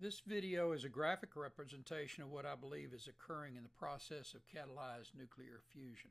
This video is a graphic representation of what I believe is occurring in the process of catalyzed nuclear fusion.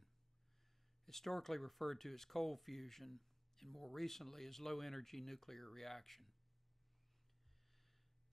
Historically referred to as cold fusion, and more recently as low energy nuclear reaction.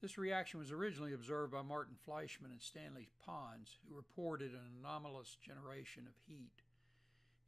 This reaction was originally observed by Martin Fleischmann and Stanley Pons, who reported an anomalous generation of heat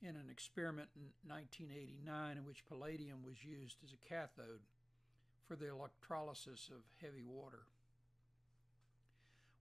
in an experiment in 1989 in which palladium was used as a cathode for the electrolysis of heavy water.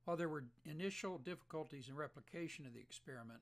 While there were initial difficulties in replication of the experiment,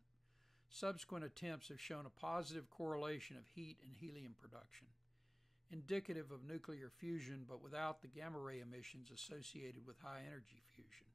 subsequent attempts have shown a positive correlation of heat and helium production, indicative of nuclear fusion but without the gamma ray emissions associated with high energy fusion.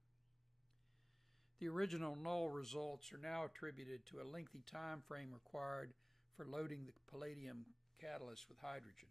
The original null results are now attributed to a lengthy time frame required for loading the palladium catalyst with hydrogen.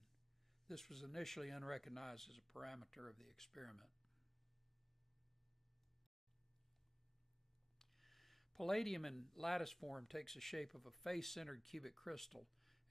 This was initially unrecognized as a parameter of the experiment. Palladium in lattice form takes the shape of a face-centered cubic crystal,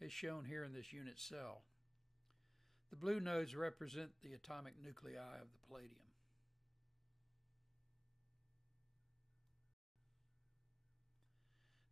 as shown here in this unit cell. The blue nodes represent the atomic nuclei of the palladium.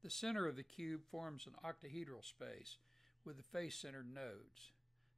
The center of the cube forms an octahedral space with the face-centered nodes.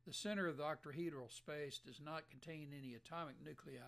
The center of the octahedral space does not contain any atomic nuclei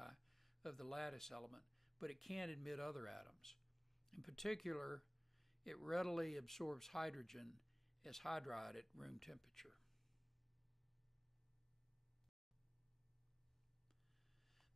of the lattice element, but it can admit other atoms. In particular, it readily absorbs hydrogen as hydride at room temperature.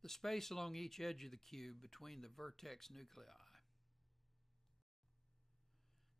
The space along each edge of the cube between the vertex nuclei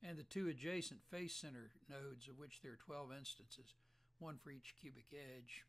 and the two adjacent face center nodes, of which there are 12 instances, one for each cubic edge,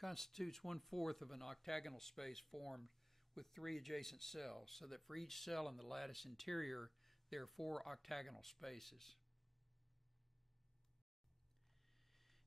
constitutes one fourth of an octagonal space formed with three adjacent cells, so that for each cell in the lattice interior, there are four octagonal spaces.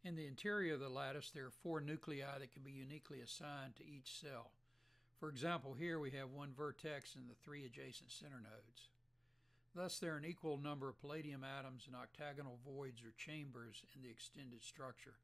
In the interior of the lattice, there are four nuclei that can be uniquely assigned to each cell. For example, here we have one vertex and the three adjacent center nodes. Thus, there are an equal number of palladium atoms in octagonal voids or chambers in the extended structure,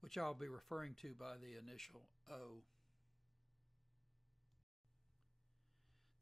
which I'll be referring to by the initial O.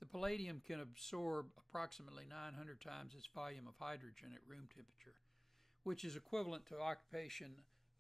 The palladium can absorb approximately 900 times its volume of hydrogen at room temperature, which is equivalent to occupation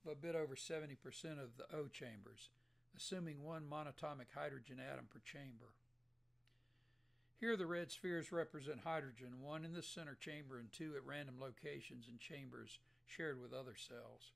of a bit over 70% of the O chambers, assuming one monatomic hydrogen atom per chamber. Here the red spheres represent hydrogen, one in the center chamber and two at random locations in chambers shared with other cells.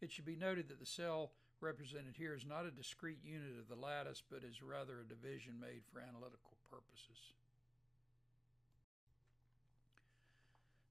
It should be noted that the cell represented here is not a discrete unit of the lattice, but is rather a division made for analytical purposes.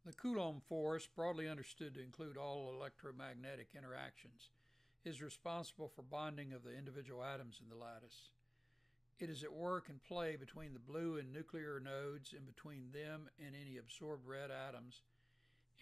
The Coulomb force, broadly understood to include all electromagnetic interactions, is responsible for bonding of the individual atoms in the lattice. It is at work and play between the blue and nuclear nodes and between them and any absorbed red atoms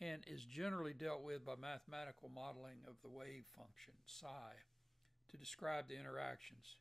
and is generally dealt with by mathematical modeling of the wave function, psi to describe the interactions.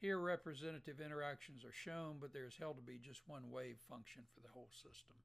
Here, representative interactions are shown, but there is held to be just one wave function for the whole system.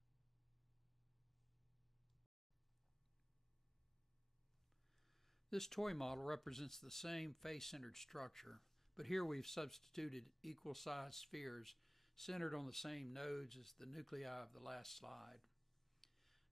This toy model represents the same face-centered structure, but here we've substituted equal-sized spheres centered on the same nodes as the nuclei of the last slide.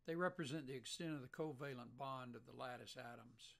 They represent the extent of the covalent bond of the lattice atoms.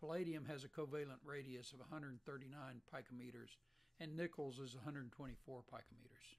Palladium has a covalent radius of 139 picometers, and nickels is 124 picometers.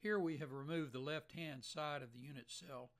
Here we have removed the left-hand side of the unit cell,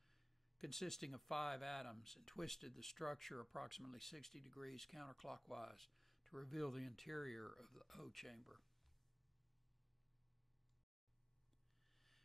consisting of five atoms, and twisted the structure approximately 60 degrees counterclockwise to reveal the interior of the O chamber.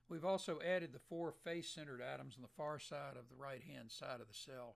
We've also added the four face-centered atoms on the far side of the right-hand side of the cell,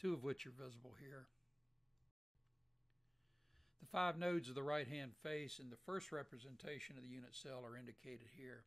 two of which are visible here. The five nodes of the right-hand face in the first representation of the unit cell are indicated here.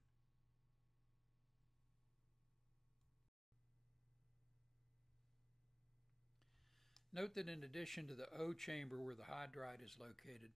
Note that in addition to the O chamber where the hydride is located,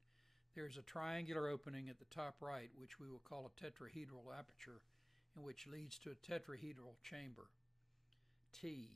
there is a triangular opening at the top right, which we will call a tetrahedral aperture, and which leads to a tetrahedral chamber. T,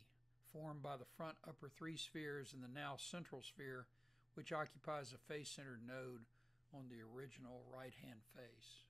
formed by the front upper three spheres and the now central sphere, which occupies a face-centered node on the original right-hand face.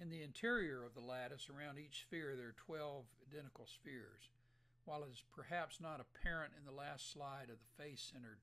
In the interior of the lattice, around each sphere, there are 12 identical spheres. While it is perhaps not apparent in the last slide of the face-centered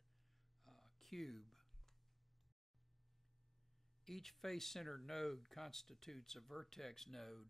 uh, cube, each face-centered node constitutes a vertex node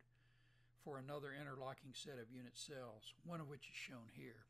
for another interlocking set of unit cells, one of which is shown here,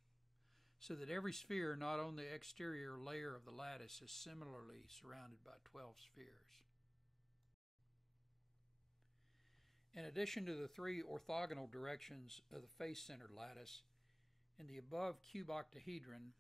so that every sphere not on the exterior layer of the lattice is similarly surrounded by 12 spheres. In addition to the three orthogonal directions of the face-centered lattice, in the above cuboctahedron,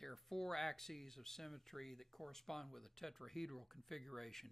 there are four axes of symmetry that correspond with a tetrahedral configuration,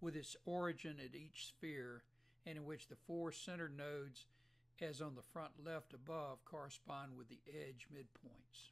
with its origin at each sphere, and in which the four centered nodes, as on the front left above, correspond with the edge midpoints.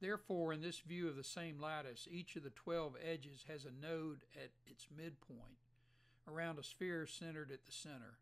Therefore, in this view of the same lattice, each of the 12 edges has a node at its midpoint around a sphere centered at the center,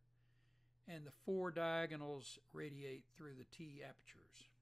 and the four diagonals radiate through the T apertures.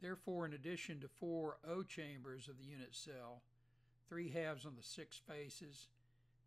Therefore, in addition to four O chambers of the unit cell, three halves on the six faces,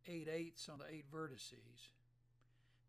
eight eighths on the eight vertices,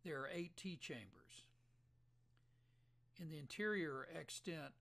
there are eight T chambers. In the interior extent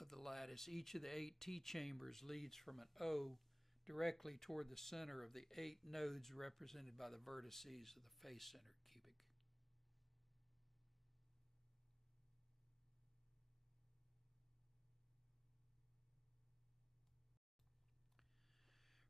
of the lattice, each of the eight T chambers leads from an O directly toward the center of the eight nodes represented by the vertices of the face-centered cubic.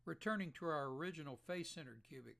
Returning to our original face-centered cubic,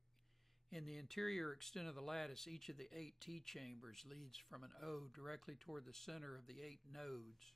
in the interior extent of the lattice, each of the eight T chambers leads from an O directly toward the center of the eight nodes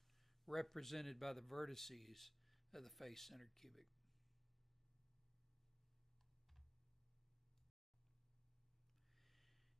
represented by the vertices of the face-centered cubic.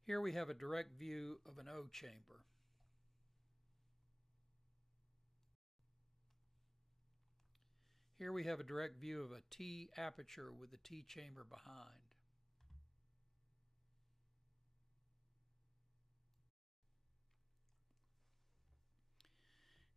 Here we have a direct view of an O chamber. Here we have a direct view of a T aperture with the T chamber behind.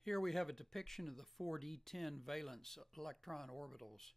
Here we have a depiction of the 4d10 valence electron orbitals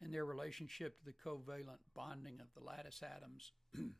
and their relationship to the covalent bonding of the lattice atoms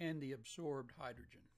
and the absorbed hydrogen.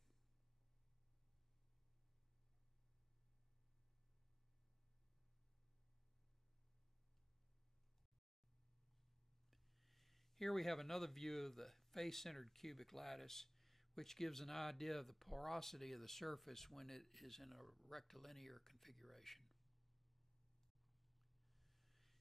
Here we have another view of the face-centered cubic lattice which gives an idea of the porosity of the surface when it is in a rectilinear configuration.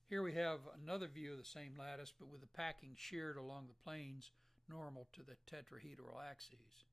Here we have another view of the same lattice, but with the packing sheared along the planes normal to the tetrahedral axes.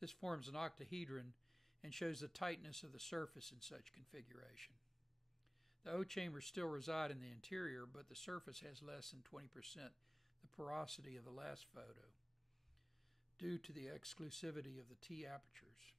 This forms an octahedron and shows the tightness of the surface in such configuration. The O chambers still reside in the interior, but the surface has less than 20% the porosity of the last photo due to the exclusivity of the T apertures.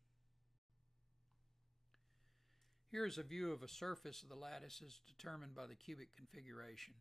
Here is a view of a surface of the lattice as determined by the cubic configuration.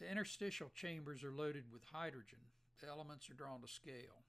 The interstitial chambers are loaded with hydrogen. The elements are drawn to scale.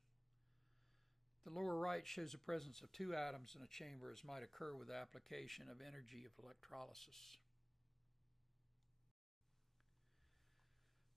The lower right shows the presence of two atoms in a chamber as might occur with application of energy of electrolysis.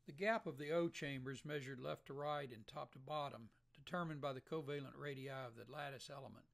The gap of the O chambers measured left to right and top to bottom, determined by the covalent radii of the lattice element,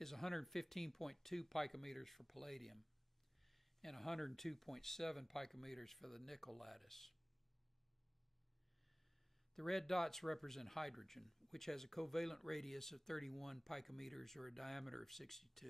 is 115.2 picometers for palladium and 102.7 picometers for the nickel lattice. The red dots represent hydrogen, which has a covalent radius of 31 picometers or a diameter of 62.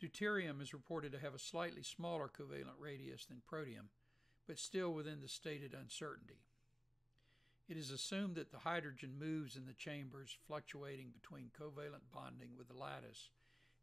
Deuterium is reported to have a slightly smaller covalent radius than protium, but still within the stated uncertainty. It is assumed that the hydrogen moves in the chambers, fluctuating between covalent bonding with the lattice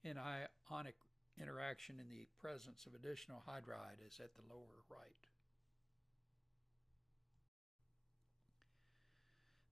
and ionic interaction in the presence of additional hydride, as at the lower right.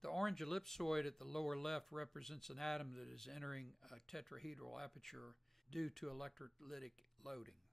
The orange ellipsoid at the lower left represents an atom that is entering a tetrahedral aperture due to electrolytic loading.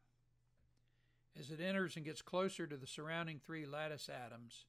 As it enters and gets closer to the surrounding three lattice atoms,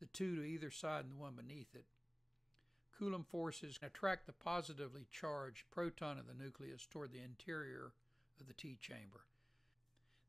the two to either side and the one beneath it. Coulomb forces attract the positively charged proton of the nucleus toward the interior of the T chamber.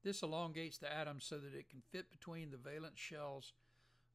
This elongates the atom so that it can fit between the valence shells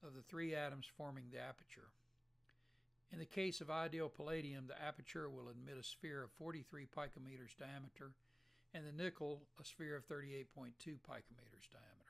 of the three atoms forming the aperture. In the case of ideal palladium, the aperture will admit a sphere of 43 picometers diameter and the nickel a sphere of 38.2 picometers diameter.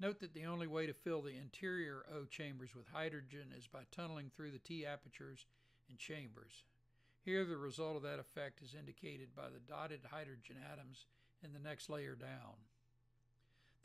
Note that the only way to fill the interior O chambers with hydrogen is by tunneling through the T apertures and chambers. Here, the result of that effect is indicated by the dotted hydrogen atoms in the next layer down.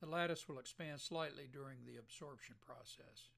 The lattice will expand slightly during the absorption process.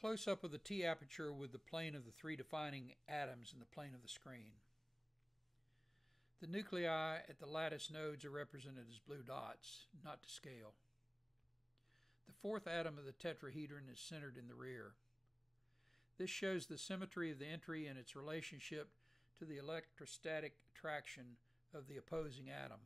Close-up of the T aperture with the plane of the three defining atoms in the plane of the screen. The nuclei at the lattice nodes are represented as blue dots, not to scale. The fourth atom of the tetrahedron is centered in the rear. This shows the symmetry of the entry and its relationship to the electrostatic attraction of the opposing atom.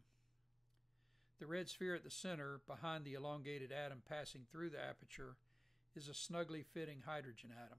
The red sphere at the center, behind the elongated atom passing through the aperture, is a snugly fitting hydrogen atom.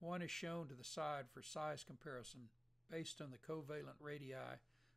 One is shown to the side for size comparison based on the covalent radii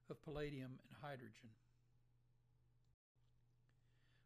of palladium and hydrogen.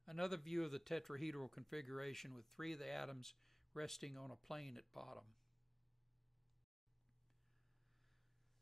Another view of the tetrahedral configuration with three of the atoms resting on a plane at bottom.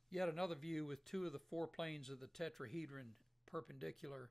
Yet another view with two of the four planes of the tetrahedron perpendicular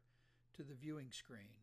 to the viewing screen.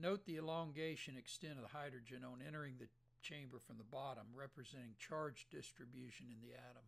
Note the elongation extent of the hydrogen on entering the chamber from the bottom, representing charge distribution in the atom.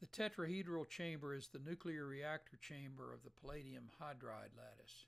The tetrahedral chamber is the nuclear reactor chamber of the palladium hydride lattice.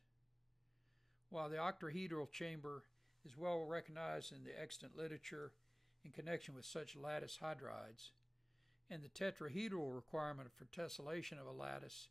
While the octahedral chamber is well recognized in the extant literature in connection with such lattice hydrides, and the tetrahedral requirement for tessellation of a lattice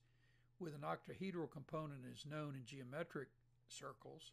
with an octahedral component is known in geometric circles,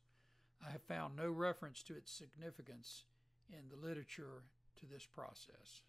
I have found no reference to its significance in the literature to this process.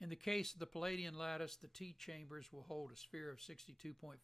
In the case of the palladium lattice, the T chambers will hold a sphere of 62.5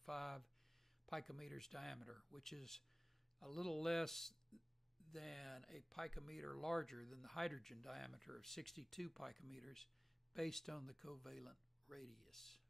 picometers diameter, which is a little less than a picometer larger than the hydrogen diameter of 62 picometers based on the covalent radius.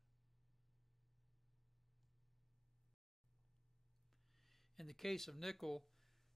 In the case of nickel,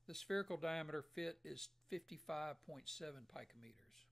the spherical diameter fit is 55.7 picometers.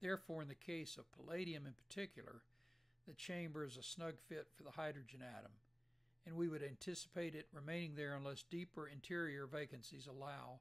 Therefore, in the case of palladium in particular, the chamber is a snug fit for the hydrogen atom, and we would anticipate it remaining there unless deeper interior vacancies allow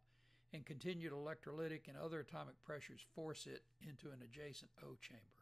and continued electrolytic and other atomic pressures force it into an adjacent O chamber.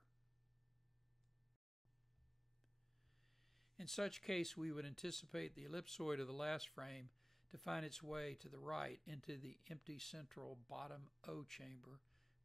In such case, we would anticipate the ellipsoid of the last frame to find its way to the right into the empty central bottom O chamber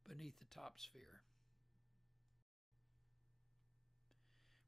beneath the top sphere.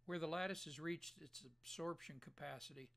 Where the lattice has reached its absorption capacity,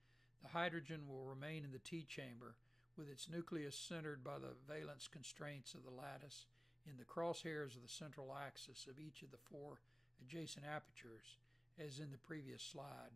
the hydrogen will remain in the T chamber with its nucleus centered by the valence constraints of the lattice in the crosshairs of the central axis of each of the four adjacent apertures, as in the previous slide.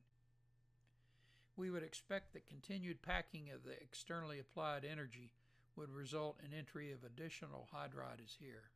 We would expect that continued packing of the externally applied energy would result in entry of additional hydride as here.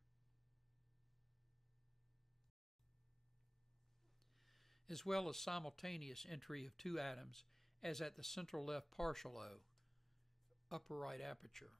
as well as simultaneous entry of two atoms as at the central left partial O upper right aperture.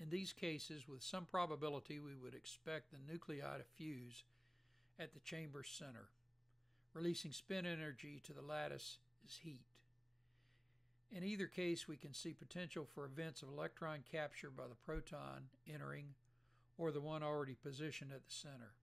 In these cases, with some probability, we would expect the nuclei to fuse at the chamber center. Releasing spin energy to the lattice is heat. In either case, we can see potential for events of electron capture by the proton entering or the one already positioned at the center.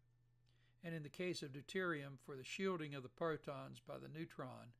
And in the case of deuterium, for the shielding of the protons by the neutron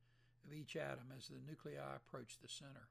of each atom as the nuclei approach the center.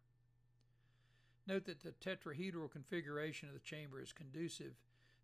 Note that the tetrahedral configuration of the chamber is conducive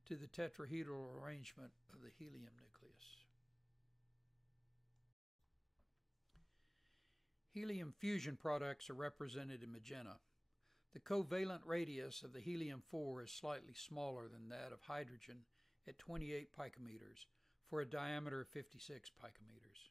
to the tetrahedral arrangement of the helium nucleus. Helium fusion products are represented in magenta. The covalent radius of the helium-4 is slightly smaller than that of hydrogen at 28 picometers, for a diameter of 56 picometers,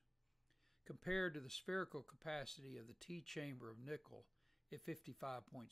compared to the spherical capacity of the T chamber of nickel at 55.7.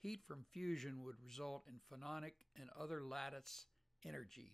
Heat from fusion would result in phononic and other lattice energy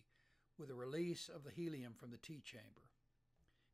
with a release of the helium from the T chamber.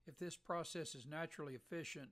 If this process is naturally efficient,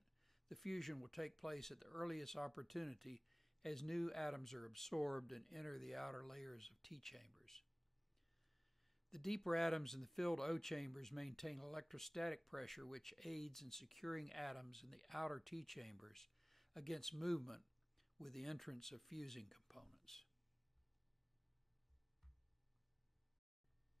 the fusion will take place at the earliest opportunity as new atoms are absorbed and enter the outer layers of T chambers. The deeper atoms in the filled O chambers maintain electrostatic pressure, which aids in securing atoms in the outer T chambers against movement with the entrance of fusing components.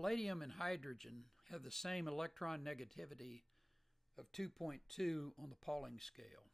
Palladium and hydrogen have the same electron negativity of 2.2 on the Pauling scale.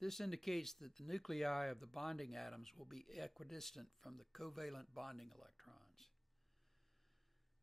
This indicates that the nuclei of the bonding atoms will be equidistant from the covalent bonding electrons.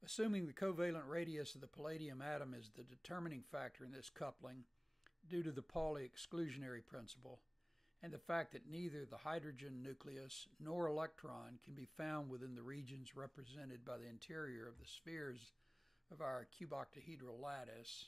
Assuming the covalent radius of the palladium atom is the determining factor in this coupling due to the Pauli exclusionary principle, and the fact that neither the hydrogen nucleus nor electron can be found within the regions represented by the interior of the spheres of our cuboctahedral lattice.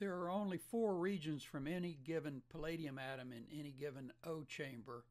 There are only four regions from any given palladium atom in any given O chamber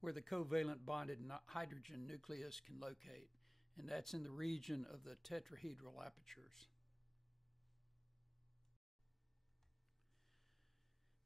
where the covalent bonded hydrogen nucleus can locate, and that's in the region of the tetrahedral apertures.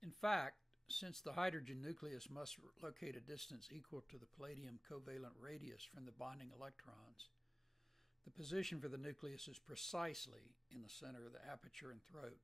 In fact, since the hydrogen nucleus must locate a distance equal to the palladium covalent radius from the bonding electrons, the position for the nucleus is precisely in the center of the aperture and throat,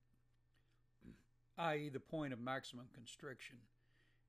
i.e., the point of maximum constriction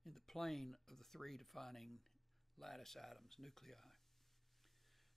in the plane of the three defining lattice atoms, nuclei.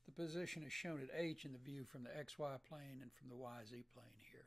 The position is shown at H in the view from the XY plane and from the YZ plane here.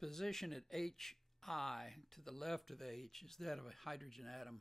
The position at HI to the left of H is that of a hydrogen atom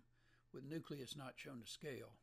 with nucleus not shown to scale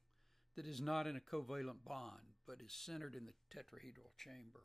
that is not in a covalent bond but is centered in the tetrahedral chamber.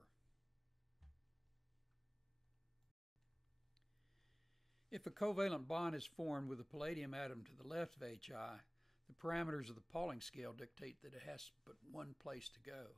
If a covalent bond is formed with a palladium atom to the left of HI, the parameters of the Pauling scale dictate that it has but one place to go.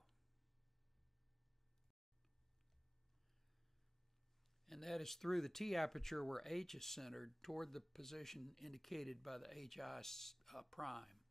And that is through the T aperture where H is centered toward the position indicated by the HI uh, prime.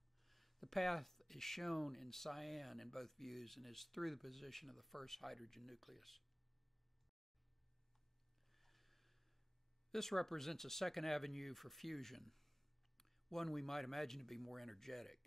The path is shown in cyan in both views and is through the position of the first hydrogen nucleus. This represents a second avenue for fusion, one we might imagine to be more energetic.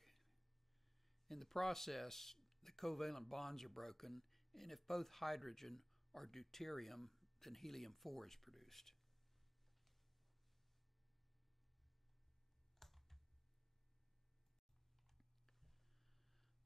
In the process, the covalent bonds are broken, and if both hydrogen or deuterium then helium 4 is produced.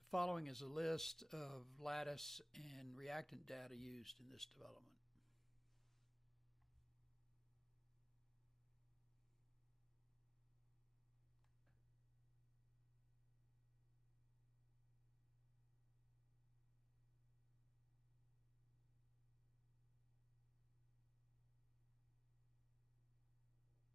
The following is a list of lattice and reactant data used in this development.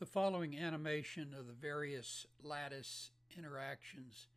The following animation of the various lattice interactions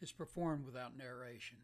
is performed without narration.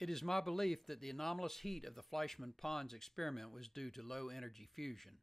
It is my belief that the anomalous heat of the Fleischmann Pons experiment was due to low energy fusion,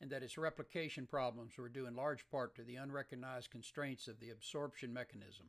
and that its replication problems were due in large part to the unrecognized constraints of the absorption mechanism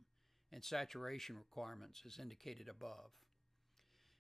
and saturation requirements as indicated above.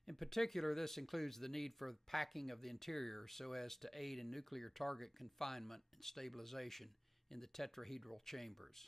In particular, this includes the need for packing of the interior so as to aid in nuclear target confinement and stabilization in the tetrahedral chambers.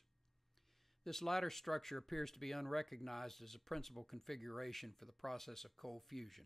This latter structure appears to be unrecognized as a principal configuration for the process of cold fusion.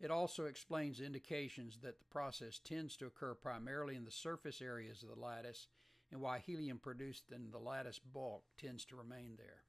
It also explains indications that the process tends to occur primarily in the surface areas of the lattice and why helium produced in the lattice bulk tends to remain there.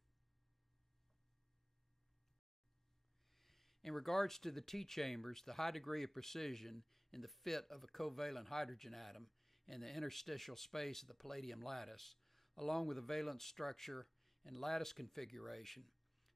In regards to the T chambers, the high degree of precision in the fit of a covalent hydrogen atom in the interstitial space of the palladium lattice, along with the valence structure and lattice configuration,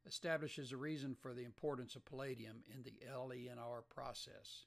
establishes a reason for the importance of palladium in the LENR process.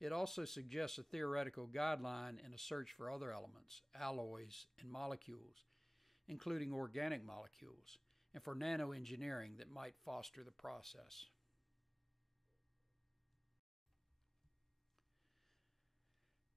It also suggests a theoretical guideline in a search for other elements, alloys, and molecules, including organic molecules, and for nanoengineering that might foster the process.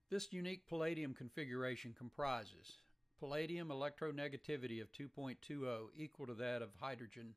This unique palladium configuration comprises palladium electronegativity of 2.20 equal to that of hydrogen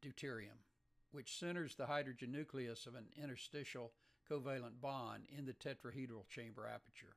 deuterium, which centers the hydrogen nucleus of an interstitial covalent bond in the tetrahedral chamber aperture.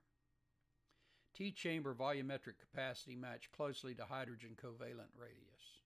T chamber volumetric capacity matched closely to hydrogen covalent radius.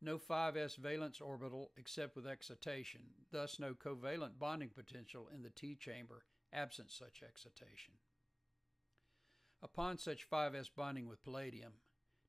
No 5s valence orbital except with excitation, thus no covalent bonding potential in the T chamber absent such excitation. Upon such 5s bonding with palladium,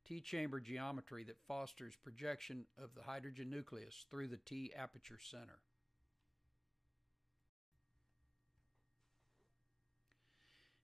T chamber geometry that fosters projection of the hydrogen nucleus through the T aperture center.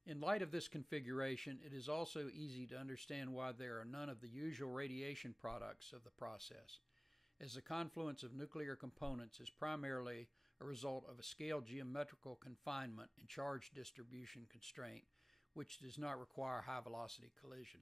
In light of this configuration, it is also easy to understand why there are none of the usual radiation products of the process, as the confluence of nuclear components is primarily a result of a scale geometrical confinement and charge distribution constraint, which does not require high velocity collision.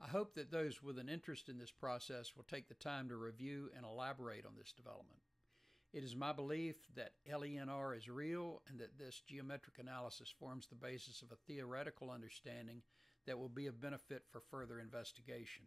I hope that those with an interest in this process will take the time to review and elaborate on this development. It is my belief that LENR is real and that this geometric analysis forms the basis of a theoretical understanding that will be of benefit for further investigation.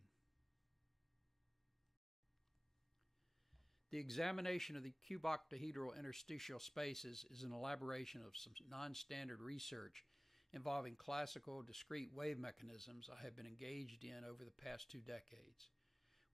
The examination of the cuboctahedral interstitial spaces is an elaboration of some non-standard research involving classical discrete wave mechanisms I have been engaged in over the past two decades,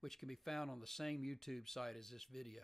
which can be found on the same YouTube site as this video.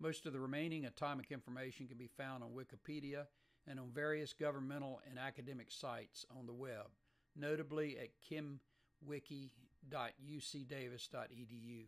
Most of the remaining atomic information can be found on Wikipedia and on various governmental and academic sites on the web, notably at chemwiki.ucdavis.edu.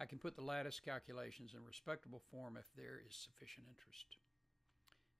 I can put the lattice calculations in respectable form if there is sufficient interest.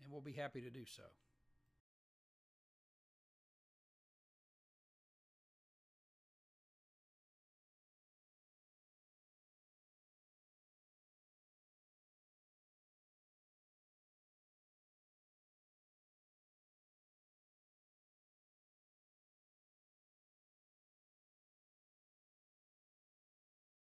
And we'll be happy to do so.